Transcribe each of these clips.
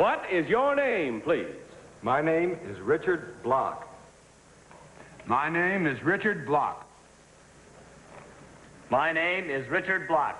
What is your name, please? My name is Richard Bloch. My name is Richard Bloch. My name is Richard Bloch.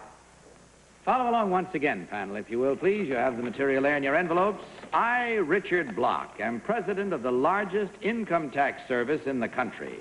Follow along once again, panel, if you will, please. You have the material there in your envelopes. I, Richard Bloch, am president of the largest income tax service in the country.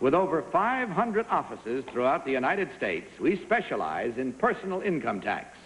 With over 500 offices throughout the United States, we specialize in personal income tax.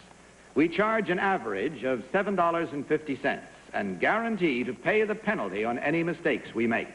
We charge an average of $7.50 and guarantee to pay the penalty on any mistakes we make.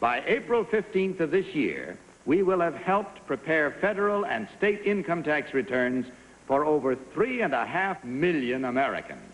By April 15th of this year, we will have helped prepare federal and state income tax returns for over three and a half million Americans.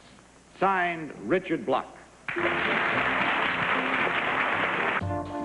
Signed, Richard Bloch.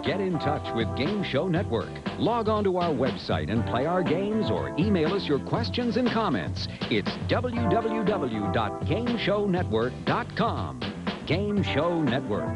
Get in touch with Game Show Network. Log on to our website and play our games or email us your questions and comments. It's www.gameshownetwork.com. Game Show Network.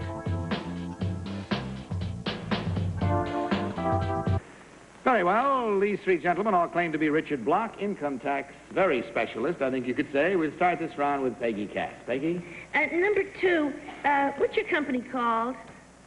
Very well. These three gentlemen all claim to be Richard Bloch, income tax very specialist, I think you could say. We'll start this round with Peggy Cass. Peggy? Uh, number two, uh, what's your company called?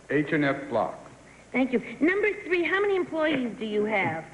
H&R Block. Thank you. Number three, how many employees do you have?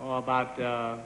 Oh, about uh,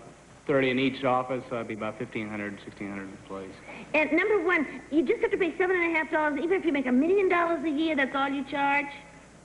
30 in each office. So that'd be about 1,500, 1,600 employees. And number one, you just have to pay seven and a half dollars, even if you make a million dollars a year, that's all you charge?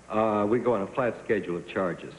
Uh, we go on a flat schedule of charges,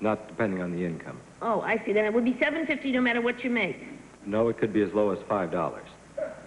not depending on the income. Oh, I see. Then it would be seven fifty no matter what you make. No, it could be as low as $5.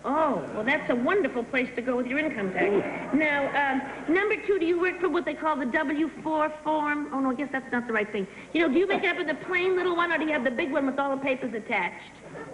Oh, well, that's a wonderful place to go with your income tax. Now, um, number two, do you work for what they call the W-4 form? Oh, no, I guess that's not the right thing. You know, do you make it up in the plain little one, or do you have the big one with all the papers attached?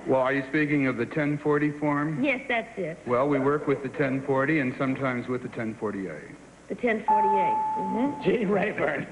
Well, are you speaking of the 1040 form? Yes, that's it. Well, we work with the 1040 and sometimes with the 1040A. The 1048. Mm-hmm. Gene Rayburn.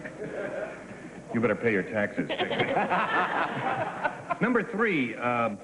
You better pay your taxes. Number three, um,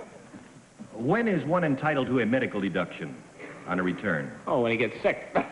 when is one entitled to a medical deduction on a return? Oh, when he gets sick.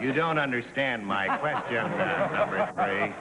You don't understand my question, uh, number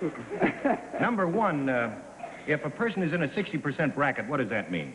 three. number one, uh, if a person is in a 60% bracket, what does that mean?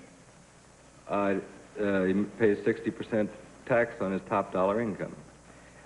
Uh, uh, he pays 60% tax on his top dollar income.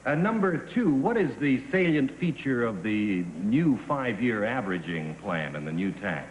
Uh, number two, what is the salient feature of the new five-year averaging plan and the new tax?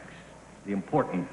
The important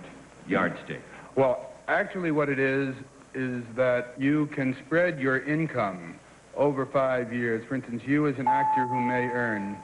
yardstick. Well, actually what it is, is that you can spread your income over five years. For instance, you as an actor who may earn.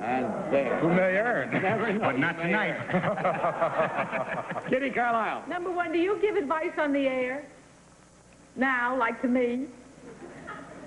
And. Who may earn. But not tonight. Kitty Carlisle. Number one, do you give advice on the air? Now, like to me?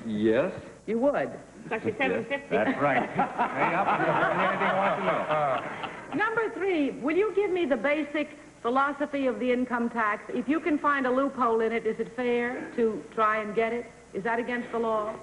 Yes? You would. Because you're seven fifty. That's right. Hey, up. Anything you want to know? Number three, will you give me the basic philosophy of the income tax? If you can find a loophole in it, is it fair to try and get it? Is that against the law?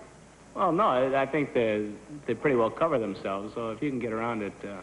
well, no, I I think they they pretty well cover themselves. So if you can get around it, uh,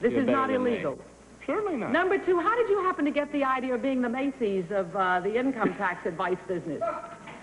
This is not than me. illegal. certainly not. Number two, how did you happen to get the idea of being the Macy's of uh, the income tax advice business?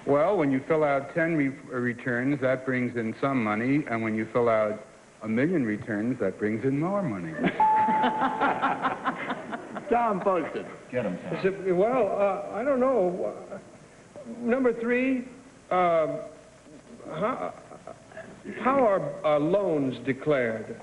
Well, when you fill out 10 re- uh, returns, that brings in some money, and when you fill out a million returns, that brings in more money. Tom Poston. Get him, Tom. It- Well, uh, I don't know. Uh, Number three, um, how, how are uh, loans declared?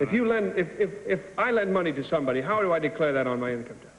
If you lend, if, if, if I lend money to somebody, how do I declare that on my income tax?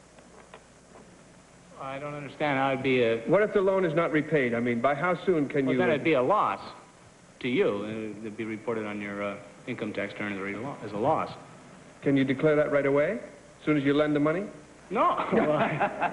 I don't understand how it'd be a. What if the loan is not repaid? I mean, by how soon can you. Well, you? then it'd be a loss to you. and It'd be reported on your uh, income tax return as a re- as a loss. Can you declare that right away? As soon as you lend the money? No,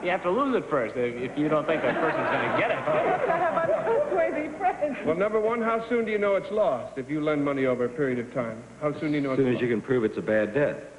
you have to lose it first if, if you don't think that person's going to get it. I have unsuavey friends. Well, number one, how soon do you know it's lost if you lend money over a period of time? How soon do you know As soon as lost? you can prove it's a bad debt.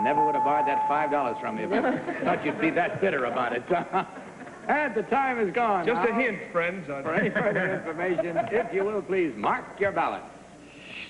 I never would have borrowed that $5 from you if I thought you'd be that bitter about it. and the time is gone. Just a hint, friends. For any further information, if you will, please mark your ballot.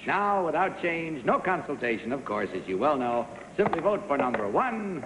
Now, without change, no consultation, of course, as you well know. Simply vote for number one,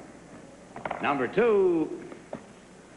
number two,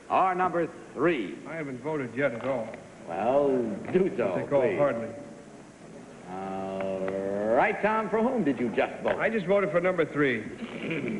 or number three. I haven't voted yet at all. Well, do so, They call please. hardly. All right, Tom, for whom did you just vote? I just voted for number three.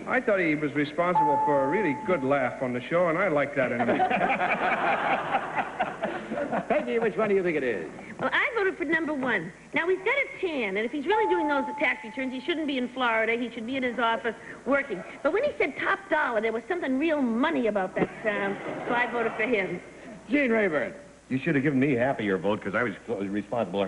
I thought he was responsible for a really good laugh on the show, and I like that in him. Peggy, which one do you think it is? Well, I voted for number one. Now, he's got a tan, and if he's really doing those tax returns, he shouldn't be in Florida. He should be in his office working. But when he said top dollar, there was something real money about that sound, so I voted for him. Gene Rayburn. You should have given me half of your vote because I was was responsible for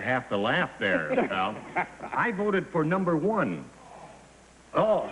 half the laugh there, pal. I voted for number one. Oh.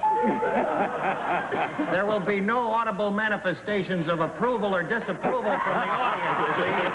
there will be no audible manifestations of approval or disapproval from the audience, please.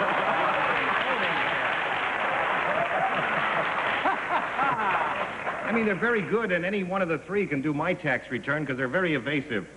I mean, they're very good, and any one of the three can do my tax return because they're very evasive.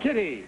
Kitty.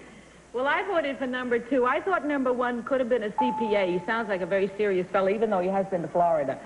Well, I voted for number two. I thought number one could have been a CPA. He sounds like a very serious fellow, even though he has been to Florida.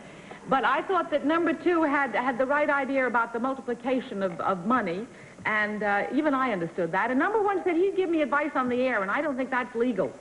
But I thought that number two had, had the right idea about the multiplication of, of money, and uh, even I understood that. And number one said he'd give me advice on the air, and I don't think that's legal.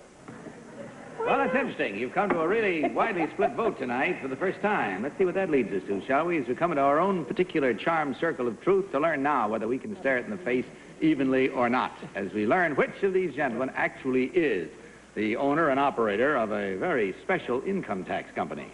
Well, that's interesting. You've come to a really widely split vote tonight for the first time. Let's see what that leads us to, shall we? As we come into our own particular charmed circle of truth to learn now whether we can stare it in the face evenly or not, as we learn which of these gentlemen actually is the owner and operator of a very special income tax company.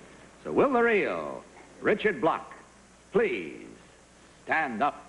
So will the real Richard Bloch please stand up?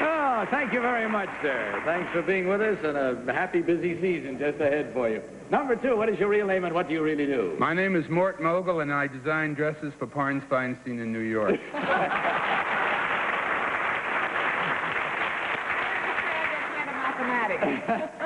Oh, thank you very much, sir. Thanks for being with us, and a happy, busy season just ahead for you. Number two, what is your real name and what do you really do? My name is Mort Mogul, and I design dresses for Parnes Feinstein in New York.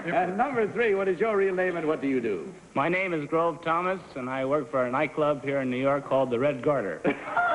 and number three, what is your real name and what do you do? My name is Grove Thomas, and I work for a nightclub here in New York called the Red Garter.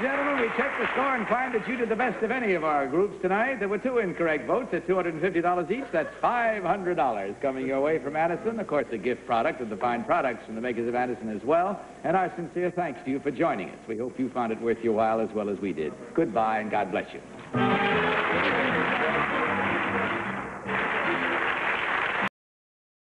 Gentlemen, we checked the score and find that you did the best of any of our groups tonight. There were two incorrect votes at $250 each. That's $500 coming your way from Addison. Of course, a gift product of the fine products from the makers of Addison as well. And our sincere thanks to you for joining us. We hope you found it worth your while as well as we did. Goodbye, and God bless you.